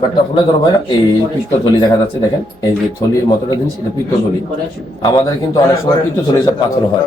পেটটা ফুলে ধরো ভাইয়া, এই পিত্তথলি দেখা যাচ্ছে, দেখেন। এই যে থলির মতটা জিনিস, এটা পিত্তথলি আমাদের কিন্তু অনেক সময় পিত্তথলিতে পাথর হয়।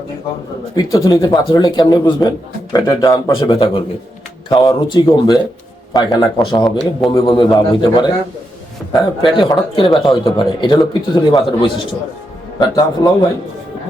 পিত্তথলিতে পাথর হলে কেমনে বুঝবেন? পেটের ডান পাশে ব্যথা করবে। খাওয়ার রুচি কমবে, পায়খানা কষা হবে, বমি বমি ভাব হইতে পারে। হ্যাঁ পেটে হঠাৎ করে ব্যথা হইতে পারে। এটা হলো পিত্তথলি পাথরের বৈশিষ্ট্য। পেটটা ফুলাও ভাই,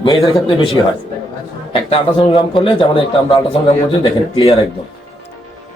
মেয়েদের ক্ষেত্রে বেশি হয়। একটা আল্ট্রাসোনোগ্রাম করলে, যেমন একটা আমরা আল্ট্রাসোনোগ্রাম করছি, দেখেন ক্লিয়ার একদম।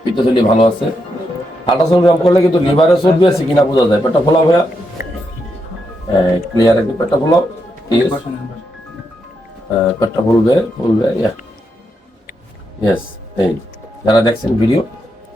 পিত্তথলি ভালো আছে। আল্ট্রাসোনোগ্রাম করলে কিন্তু লিভারে চর্বি আছে কিনা বোঝা যায়। পেটটা ফোলাও ভাইয়া। ক্লিয়ার একদম পেটটা ফোলাও পেটটা ফুলবে ফুলবে ইয়েস এই যারা দেখছেন ভিডিও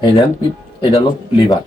এই দেন এটা হলো লিভার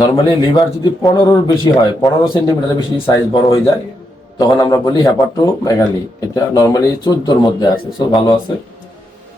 নর্মালি লিভার যদি পনেরোর বেশি হয় পনেরো সেন্টিমিটারের বেশি সাইজ বড় হয়ে যায় তখন আমরা বলি হ্যাপাটো মেগালি এটা নর্মালি চোদ্দোর মধ্যে আছে সো ভালো আছে।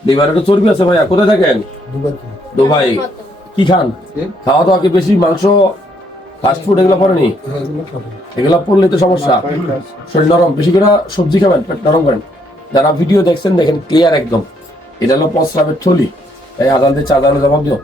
লিভারে তো চর্বি আছে ভাইয়া কোথায় থাকেন? দুবাই। কি খান? খাওয়া দাওয়া কি বেশি? মাংস ফাস্ট ফুড এগুলো পড়েনি এগুলো পড়লে তো সমস্যা। শরীর নরম। বেশি করে সবজি খাবেন পেট নরম করেন। যারা ভিডিও দেখছেন দেখেন ক্লিয়ার একদম। এটা হলো প্রস্রাবের থলি। এই আদান দিয়ে চাঁদা জবাব দিও।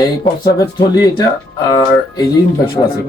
এই প্রস্রাবের থলি এটা আর এই যে ইনফেকশন আছে।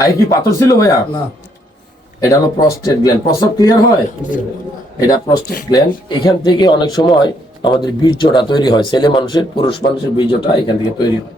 আই কি পাথর ছিল ভাইয়া? এটা হলো প্রস্টেট গ্ল্যান্ড প্রস্রাব ক্লিয়ার হয়? এটা প্রস্টেট গ্ল্যান্ড এখান থেকে অনেক সময় আমাদের বীর্যটা তৈরি হয়। ছেলে মানুষের, পুরুষ মানুষের বীর্যটা এখান থেকে তৈরি হয়।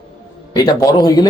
এটা বড় হয়ে গেলে